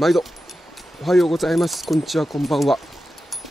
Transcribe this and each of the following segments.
毎度。おはようございます。こんにちは。こんばんは。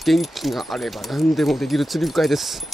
元気があれば何でもできる釣り深いです。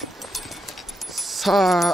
さあ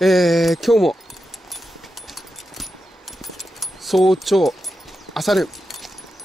えー、今日も早朝朝練、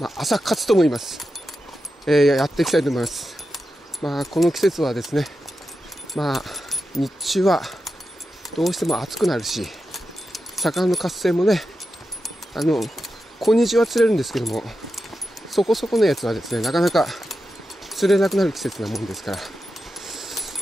まあ、朝活とも言います、えー、やっていきたいと思います。まあこの季節はですねまあ日中はどうしても暑くなるし魚の活性もねあの小虹は釣れるんですけども。そこそこのやつはですねなかなか釣れなくなる季節なもんですから。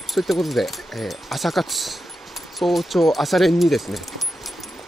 そういったことで、えー、朝活。早朝朝練にですね、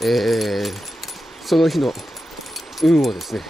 えー、その日の運をですね、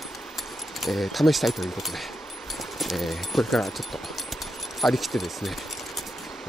えー、試したいということで、えー、これからちょっと張り切ってですね、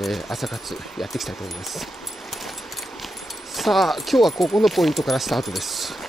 え朝活やっていきたいと思います。さあ今日はここのポイントからスタートです。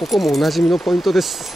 ここもおなじみのポイントです。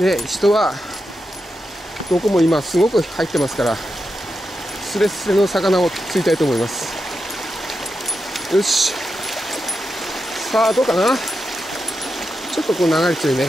で人はどこも今すごく入ってますからスレスレの魚を釣りたいと思います。よし。さあどうかな？ちょっとこう流れちゃうね。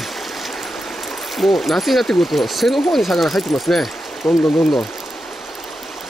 もう夏になってくると背の方に魚入ってますね。どんどんどんどん。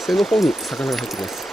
背の方に魚が入ってきます。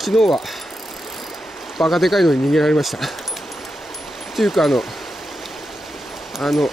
昨日はバカでかいのに逃げられました。っていうかあのあの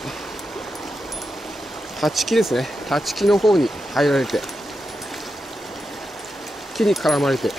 立ち木ですね。立ち木の方に入られて木に絡まれて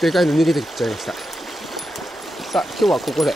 でかいの逃げてきちゃいました。さあ今日はここで。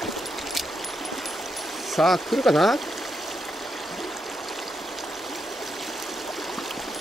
さあ来るかな？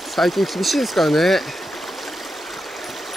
最近厳しいですからね。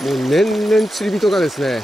もう年々釣り人がですね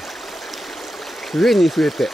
増えに増えて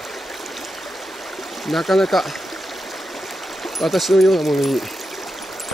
なかなか私のようなものに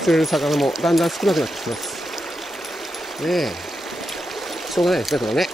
釣れる魚もだんだん少なくなってきます。ねえ。しょうがないですねこれね。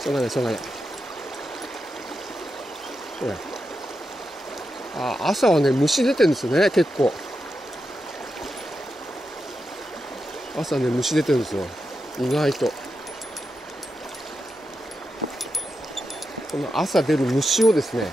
しょうがないしょうがない。これあ朝はね虫出てるんですよね結構。朝ね虫出てるんですよ。意外と。この朝出る虫をですね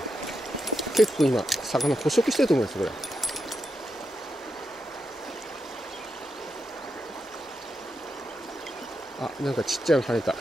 結構今魚捕食してると思うんですこれ。あなんかちっちゃいの跳ねた。こ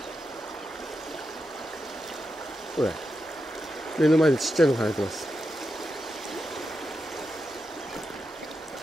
れ。目の前でちっちゃいの跳ねてます。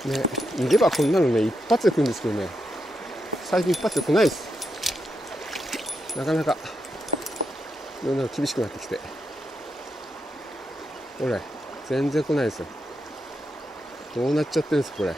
ねいればこんなのね一発で来るんですけどね。最近一発で来ないです。なかなか。世の中厳しくなってきて。ほれ全然来ないですよ。どうなっちゃってるんですこれ。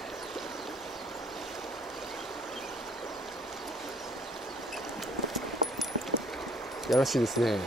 やらしいですね。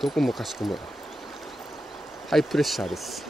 どこもかしこも。ハイプレッシャーです。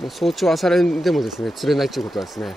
もう早朝朝練でもですね釣れないということはですね。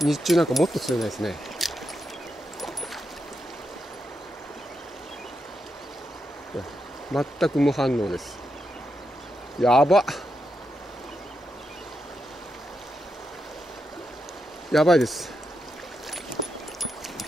日中なんかもっと釣れないですね。全く無反応です。やば。やばいです。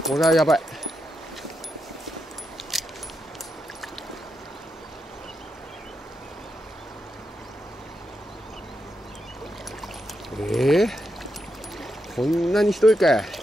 これはやばい。ええー？こんなにひどいかい。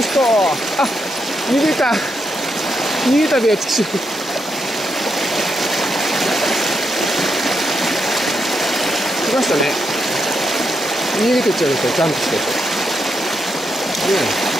あ逃げた。逃げたで畜生来ましたね。逃げてっちゃうんですよジャンプして。ねえ。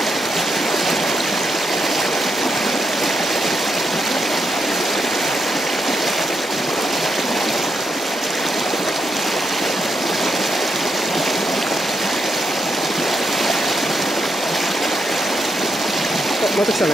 また来たね。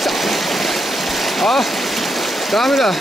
来た。あダメだ。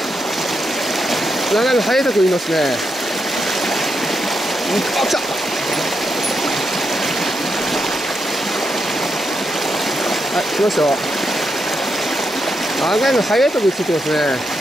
長いの早いとこいますね。あ来た。はい来ましたよ。長いの早いとこについてますね。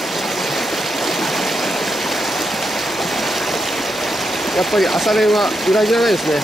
やっぱり朝練は裏切らないですね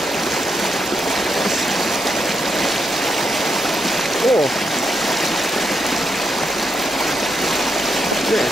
おおね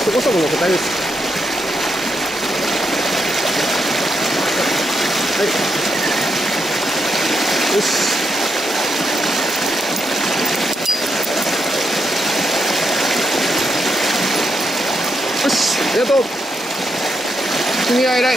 そこそこの答えです。はい。よし。よし。ありがとう。君は偉い。はい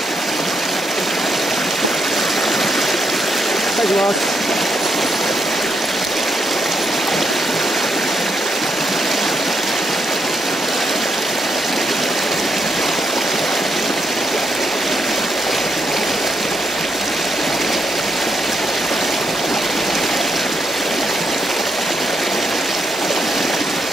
行きます。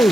おうよ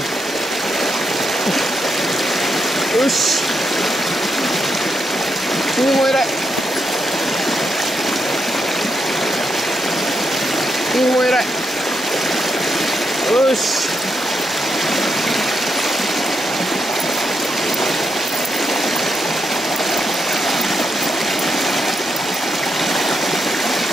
し。君も偉い。君も偉い。よし。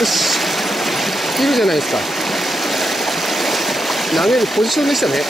よし。いるじゃないですか。投げるポジションでしたね。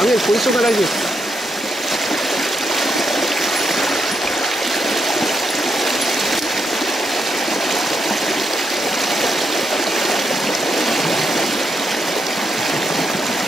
投げるポジションが大事です。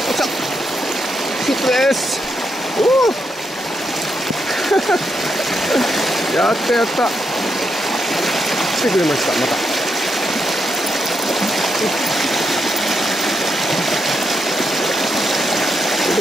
おっしゃヒットです。おお やったやった。来てくれましたまた。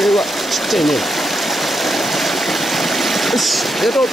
れはちっちゃいね。よしありがとう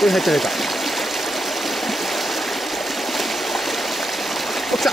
これ入ってないか。お来た。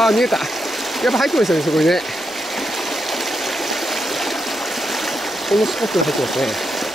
ああ見えた。やっぱ入ってましたねそこにね。このスポットに入ってますね。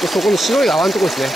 とそこの白い泡のとこですね。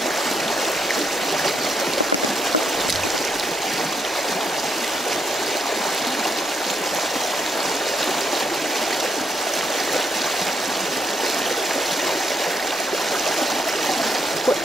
これ。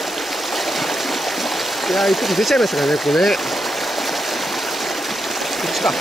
いやー一匹出ちゃいましたからねここね。こっちか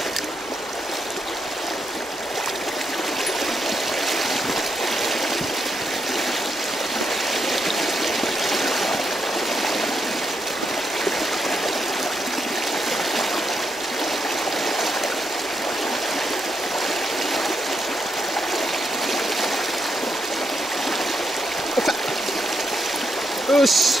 よし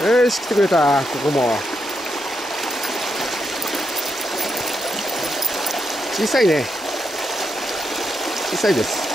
よし来てくれたここも。小さいね。小さいです。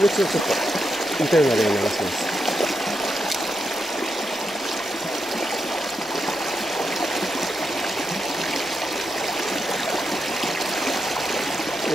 もうちょっと似たような例を流します。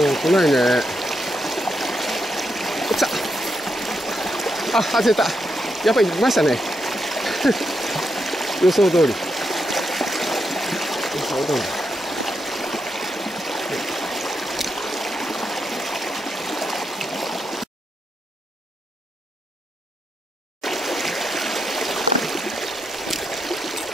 来ないね。おっちゃ。あ外れた。やっぱりいましたね。予想通り。予想通り。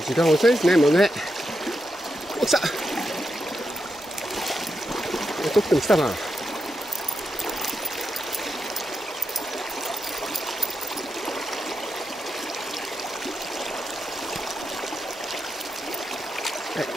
時間遅いですね、もうね。お、来たお、とっても来たな。はい、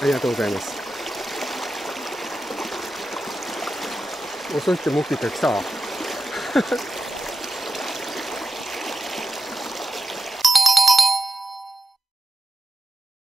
ありがとうございます。遅いって持っていったら来たわ。